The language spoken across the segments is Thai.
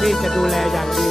พี่จะดูแลอย่างดี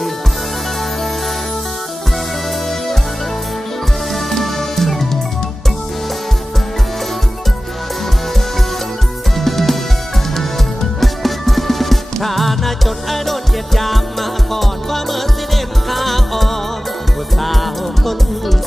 ฐานะจนไอ้โดนเหยียดยามมาก่อนว่าเมื่อสิเดมข้าอ่อนผู้สาวคน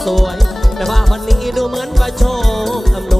สวย แต่ว่าวันนี้ดูเหมือนว่าโชคอำนวย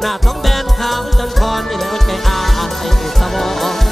หน้าท้องแบนขาวจนคอนนี่แล้วใจอายสวอน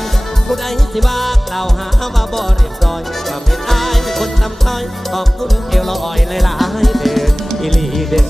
ผู้ใดสิบ้ากล่าวหาว่าบ่เรียบร้อยก็เป็นอายเป็นคนทำต้อยขอบคุณเอวลอยหลายๆเดินอีลีเด้อ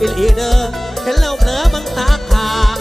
อีลีเด้อเห็นแล้วเผลอบังตาขาง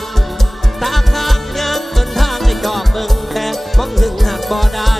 ตาขางยามต้นทางได้จอบเบิ่งแต่มองถึงหักบ่ได้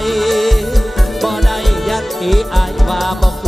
บ่ได้ยันอีอายว่าบ่ค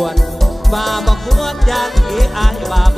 วรว่าบ่ควรยันอีอายว่าบ่